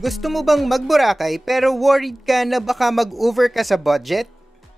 Gusto mo bang magburakay pero worried ka na baka mag-over ka sa budget?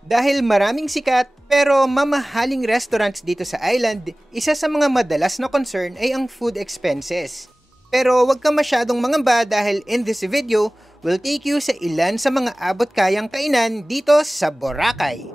Dahil maraming sikat pero mamahaling restaurants dito sa island, isa sa mga madalas na concern ay ang food expenses. Pero wag ka masyadong mangamba dahil in this video, we'll take you sa ilan sa mga abot kayang kainan dito sa Boracay.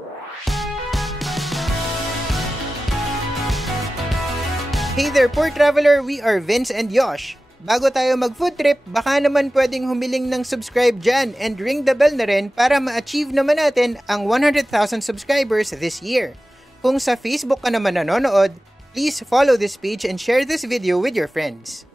Hey there, poor traveler! We are Vince and Yosh. Bago tayo mag-food trip, baka naman pwedeng humiling ng subscribe dyan and ring the bell na rin para ma-achieve naman natin ang 100,000 subscribers this year. Kung sa Facebook ka naman nanonood, please follow this page and share this video with your friends.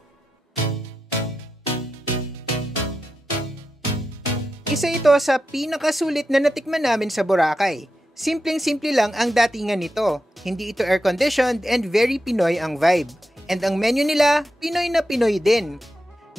Isa ito sa pinakasulit na natikman namin sa Boracay. Simpleng-simple lang ang datingan nito. Hindi ito air-conditioned and very Pinoy ang vibe. And ang menu nila, Pinoy na Pinoy din.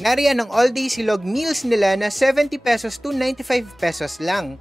Nariyan ang all-day silog meals nila na 70 pesos to 95 pesos lang.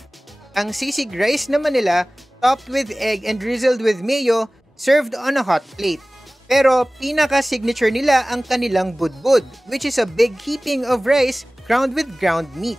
Ang sisig rice naman nila, topped with egg and drizzled with mayo, served on a hot plate. Pero pinaka-signature nila ang kanilang budbud, which is a big heaping of rice crowned with ground meat.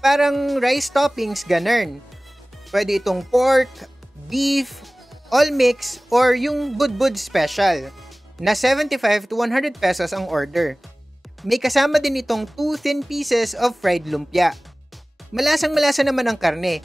Parang rice toppings ganern. Pwede itong pork, beef, all mix, or yung budbud special na 75 to 100 pesos ang order. May kasama din itong 2 thin pieces of fried lumpia. Malasang malasa naman ang karne.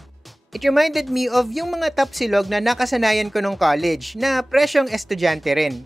It reminded me of yung mga tapsilog na nakasanayan ko nung college na presyong estudyante rin.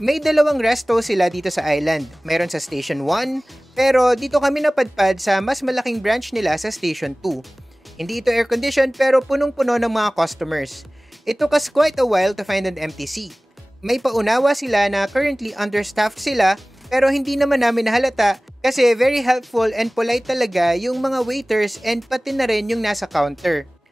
May dalawang resto sila dito sa island. Meron sa Station 1, pero dito kami napadpad sa mas malaking branch nila sa Station 2. Hindi ito air-conditioned pero punong-puno ng mga customers. It took us quite a while to find an empty seat may paunawa sila na currently understaffed sila pero hindi naman namin nahalata kasi very helpful and polite talaga yung mga waiters and pati na rin yung nasa counter.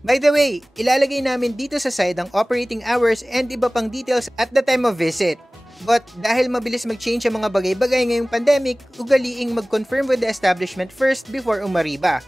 By the way, ilalagay namin dito sa side ang operating hours and iba pang details at the time of visit. But dahil mabilis mag-change ang mga bagay-bagay ngayong pandemic, ugaliing mag-confirm with the establishment first before umariba.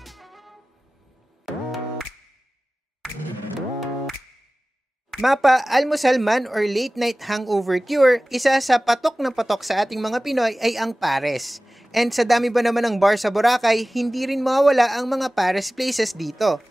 Mapa, almusal man or late night hangover cure, isa sa patok na patok sa ating mga Pinoy ay ang pares. And sa dami ba naman ng bar sa Boracay, hindi rin mawawala ang mga pares places dito.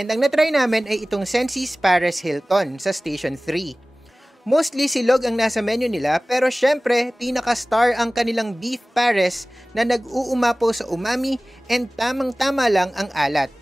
And ang natry namin ay itong Sensi's Pares Hilton sa Station 3. Mostly silog ang nasa menu nila pero syempre pinaka-star ang kanilang beef pares na nag-uumapo sa umami and tamang-tama lang ang alat.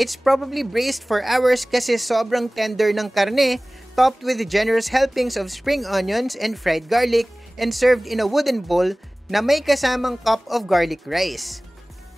It's probably braised for hours kasi sobrang tender ng karne topped with generous helpings of spring onions and fried garlic and served in a wooden bowl na may kasamang cup of garlic rice.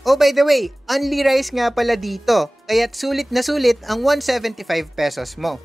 Oh by the way, only rice nga pala dito, kaya't sulit na sulit ang 175 pesos mo.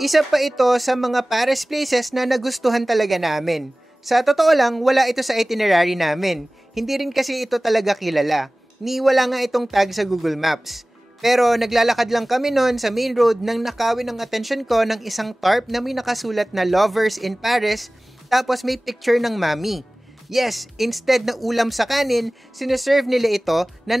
Isa pa ito sa mga Paris places na nagustuhan talaga namin. Sa totoo lang, wala ito sa itinerary namin. Hindi rin kasi ito talaga kilala ni wala nga itong tag sa Google Maps. Pero naglalakad lang kami noon sa main road nang nakawin ang atensyon ko ng isang tarp na may nakasulat na Lovers in Paris tapos may picture ng mami. Yes, instead na ulam sa kanin, sineserve nila ito na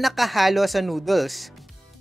nakahalo sa noodles.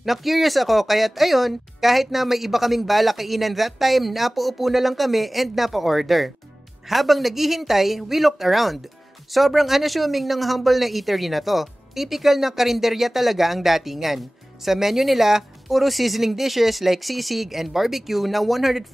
Na-curious ako kaya't ayun, kahit na may iba kaming bala kainan that time, napaupo na lang kami and napa-order. Habang naghihintay, we looked around. Sobrang unassuming ng humble na eatery na to. Typical na karinderya talaga ang datingan. Sa menu nila, puro sizzling dishes like sisig and barbecue na 149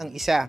ang isa.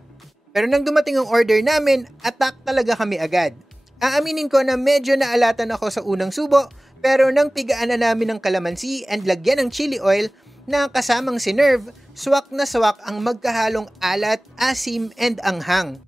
Pero nang dumating ang order namin, attack talaga kami agad. Aaminin ko na medyo naalatan ako sa unang subo, pero nang pigaan na namin ng kalamansi and lagyan ng chili oil na kasamang sinerve, swak na swak ang magkahalong alat, asim, and anghang.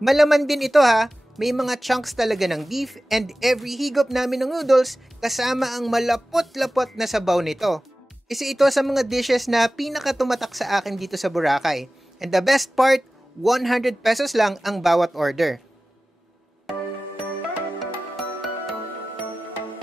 Malaman din ito ha, may mga chunks talaga ng beef and every higop namin ng noodles kasama ang malapot-lapot na sabaw nito. Isa ito sa mga dishes na pinakatumatak sa akin dito sa Boracay. And the best part, 100 pesos lang ang bawat order.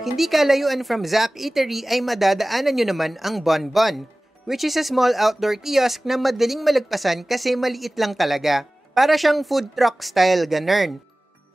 Hindi kalayuan from Zap Eatery ay madadaanan nyo naman ang Bon Bon, which is a small outdoor kiosk na madaling malagpasan kasi maliit lang talaga. Para siyang food truck style ganern.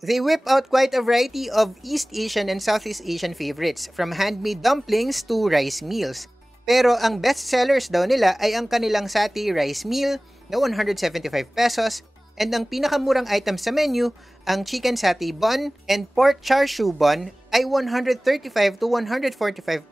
They whip out quite a variety of East Asian and Southeast Asian favorites, from handmade dumplings to rice meals. Pero ang best sellers daw nila ay ang kanilang sati rice meal na 175 pesos And ang pinakamurang item sa menu, ang chicken satay bun and pork char siu bun ay 135 to 145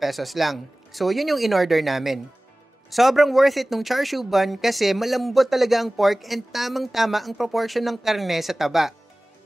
pesos lang. So yun yung in-order namin. Sobrang worth it nung char siu bun kasi malambot talaga ang pork and tamang-tama ang proportion ng karne sa taba.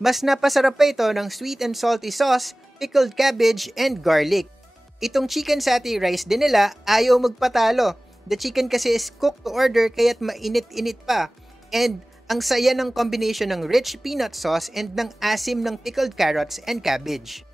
Mas napasarap pa ito ng sweet and salty sauce, pickled cabbage, and garlic. Itong chicken satay rice din nila ayaw magpatalo. The chicken kasi is cooked to order kaya't mainit-init pa. And ang saya ng combination ng rich peanut sauce and ng asim ng pickled carrots and cabbage.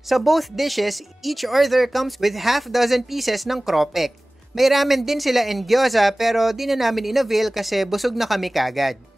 Sa both dishes, each order comes with half dozen pieces ng kropek. May ramen din sila and gyoza pero di na namin inavail kasi busog na kami kagad.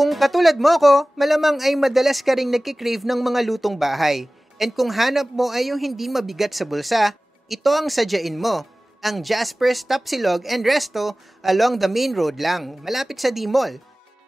Kung katulad mo ko, malamang ay madalas ka ring nagkikrave ng mga lutong bahay. And kung hanap mo ay yung hindi mabigat sa bulsa, ito ang sadyain mo ang Jasper's Tapsilog and Resto along the main road lang, malapit sa D-Mall.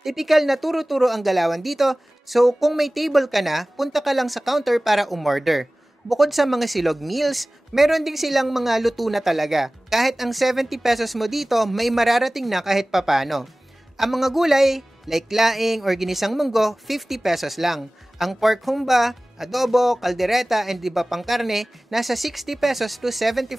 Typical na turo-turo ang galawan dito, so kung may table ka na, punta ka lang sa counter para umorder. Bukod sa mga silog meals, meron din silang mga luto na talaga. Kahit ang 70 pesos mo dito, may mararating na kahit papano. Ang mga gulay, like laing or ginisang munggo, 50 pesos lang. Ang pork humba, adobo, kaldereta, and iba pang karne, nasa 60 pesos to 75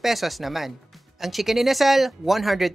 pesos naman. Ang chicken inasal, 120.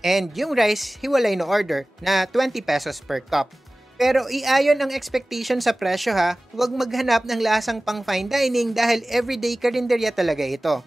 And yung rice, hiwalay na order na 20 pesos per cup. Pero iayon ang expectation sa presyo ha, huwag maghanap ng lasang pang fine dining dahil everyday karinderya talaga ito.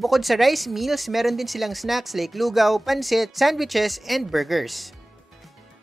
Bukod sa rice meals, meron din silang snacks like lugaw, pansit, sandwiches, and burgers.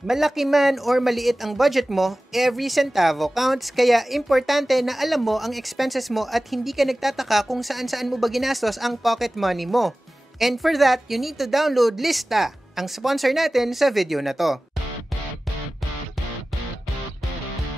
Malaki man or maliit ang budget mo, every centavo counts kaya importante na alam mo ang expenses mo at hindi ka nagtataka kung saan-saan mo ba ginastos ang pocket money mo. And for that, you need to download Lista, ang sponsor natin sa video na to.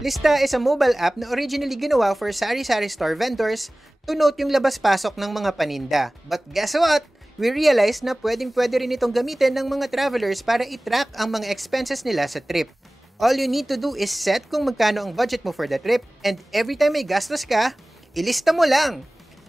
Lista is a mobile app na originally ginawa for sari-sari store vendors to note yung labas-pasok ng mga paninda. But guess what? We realized na pwedeng-pwede rin itong gamitin ng mga travelers para i-track ang mga expenses nila sa trip. All you need to do is set kung magkano ang budget mo for the trip and every time may gastos ka, ilista mo lang.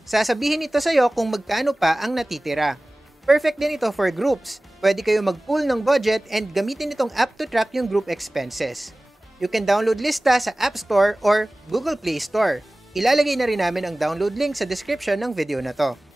Sasabihin ito sa'yo kung magkano pa ang natitira. Perfect din ito for groups. Pwede kayo mag-pool ng budget and gamitin itong app to track yung group expenses. You can download Lista sa App Store or Google Play Store. Ilalagay na rin namin ang download link sa description ng video na to.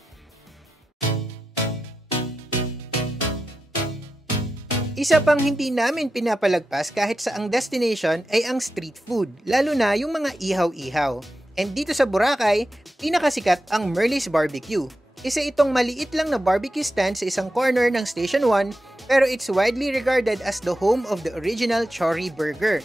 Isa pang hindi namin pinapalagpas kahit sa ang destination ay ang street food, lalo na yung mga ihaw-ihaw. And dito sa Boracay, pinakasikat ang Merlis Barbecue. Isa itong maliit lang na barbecue stand sa isang corner ng Station 1 pero it's widely regarded as the home of the original Chori Burger.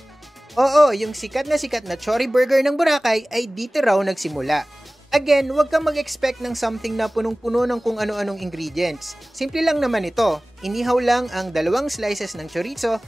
Oo, yung sikat na sikat na Chori Burger ng Boracay ay dito raw nagsimula. Again, huwag kang mag-expect ng something na punong-puno ng kung ano-anong ingredients. Simple lang naman ito. Inihaw lang ang dalawang slices ng chorizo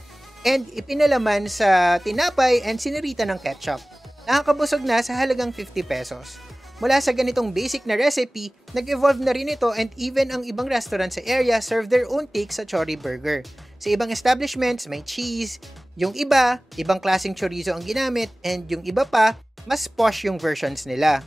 and ipinalaman sa tinapay and sinirita ng ketchup. Nakakabusog na sa halagang 50 pesos. Mula sa ganitong basic na recipe, nag-evolve na rin ito and even ang ibang restaurant sa area serve their own take sa chori burger. Sa ibang establishments, may cheese, yung iba, ibang klaseng chorizo ang ginamit, and yung iba pa, mas posh yung versions nila.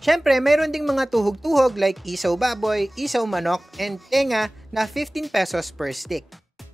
Siyempre, mayroon ding mga tuhog-tuhog like isaw baboy, isaw manok, and tenga na 15 pesos per stick.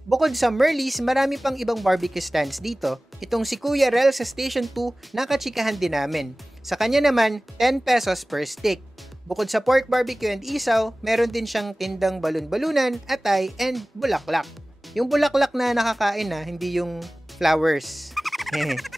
Bukod sa Merlis, marami pang ibang barbecue stands dito. Itong si Kuya Rel sa Station 2, nakachikahan din namin. Sa kanya naman, 10 pesos per stick. Bukod sa pork barbecue and isaw, meron din siyang tindang balon-balunan, atay, and bulaklak. Yung bulaklak na nakakain na, hindi yung flowers.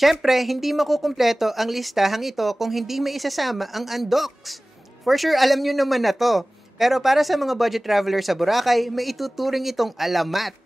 Siyempre, hindi makukumpleto ang listahang ito kung hindi may isasama ang undocs. For sure, alam nyo naman na to. Pero para sa mga budget traveler sa Boracay, may ituturing itong alamat.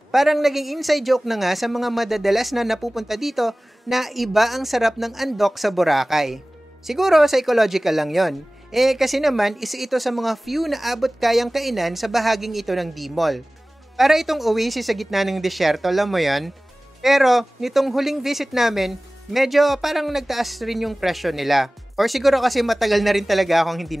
Parang naging inside joke na nga sa mga madadalas na napupunta dito na iba ang sarap ng andok sa Boracay. Siguro psychological lang yon. Eh kasi naman isa ito sa mga few na abot kayang kainan sa bahaging ito ng D-Mall. Para itong oasis sa gitna ng desyerto, alam mo yon, pero, nitong huling visit namin, medyo parang nagtaas rin yung presyo nila. Or siguro kasi matagal na rin talaga akong hindi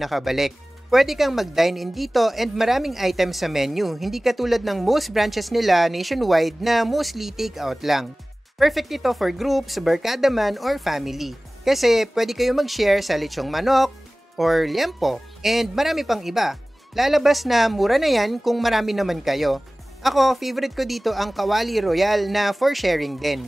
nakabalik. Pwede kang mag-dine-in dito and maraming items sa menu, hindi katulad ng most branches nila nationwide na mostly take-out lang. Perfect ito for groups, barkada man, or family. Kasi pwede kayo mag-share sa lechong manok, or liempo, and marami pang iba. Lalabas na mura na yan kung marami naman kayo. Ako, favorite ko dito ang Kawali Royal na for sharing din.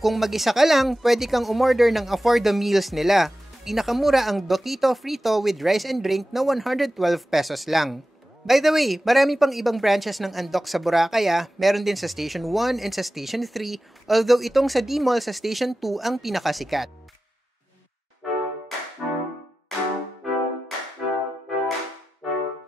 Kung mag-isa ka lang, pwede kang umorder ng afford the meals nila. Pinakamura ang Dokito Frito with rice and drink na 112 pesos lang. By the way, marami pang ibang branches ng Andok sa Boracay ah. Meron din sa Station 1 and sa Station 3, although itong sa D-Mall sa Station 2 ang pinakasikat.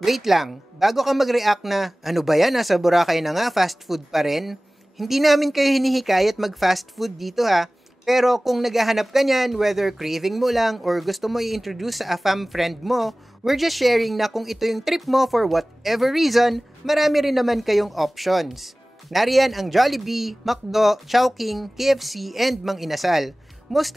Wait lang, bago ka mag-react na, ano ba yan, nasa Boracay na nga, fast food pa rin? Hindi namin kayo hinihikayat mag-fast food dito ha, pero kung naghahanap ka niyan, whether craving mo lang or gusto mo i-introduce sa a fam friend mo, we're just sharing na kung ito yung trip mo for whatever reason, marami rin naman kayong options. Nariyan ang Jollibee, McDo, Chowking, KFC, and Mang Inasal. Most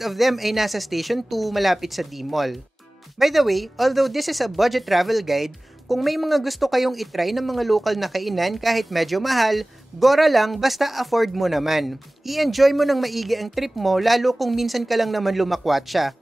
of them ay nasa Station 2 malapit sa D-Mall. By the way, although this is a budget travel guide, kung may mga gusto kayong itry ng mga local na kainan kahit medyo mahal, gora lang basta afford mo naman. I-enjoy mo ng maigi ang trip mo lalo kung minsan ka lang naman lumakwat siya.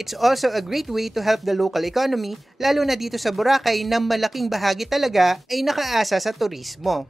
It's also a great way to help the local economy, lalo na dito sa Boracay na malaking bahagi talaga ay nakaasa sa turismo.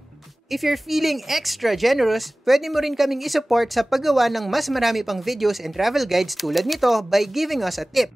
If you're feeling extra generous, pwede mo rin kaming isupport sa paggawa ng mas marami pang videos and travel guides tulad nito by giving us a tip.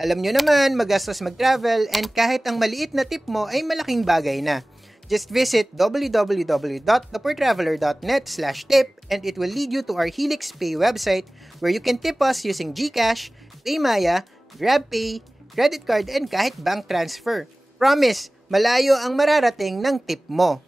Alam nyo naman, magastos mag-travel and kahit ang maliit na tip mo ay malaking bagay na. Just visit www.thepoortraveler.net slash tip and it will lead you to our Helix Pay website where you can tip us using GCash, Paymaya, GrabPay, credit card, and kahit bank transfer. Promise, malayo ang mararating ng tip mo.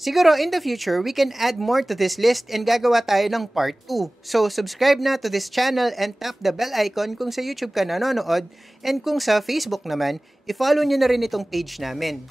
Siguro in the future, we can add more to this list and gagawa tayo ng part 2. So subscribe na to this channel and tap the bell icon kung sa YouTube ka nanonood and kung sa Facebook naman, i-follow nyo na rin itong page namin.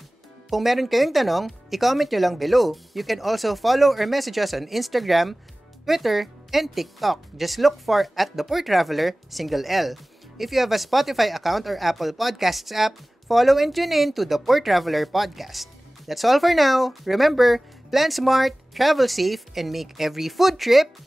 Kung meron kayong tanong, i-comment nyo lang below. You can also follow or message us on Instagram, Twitter, and TikTok. Just look for at the Poor Traveler, single L. If you have a Spotify account or Apple Podcasts app, follow and tune in to the Poor Traveler Podcast. That's all for now. Remember, plan smart, travel safe, and make every food trip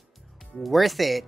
worth it.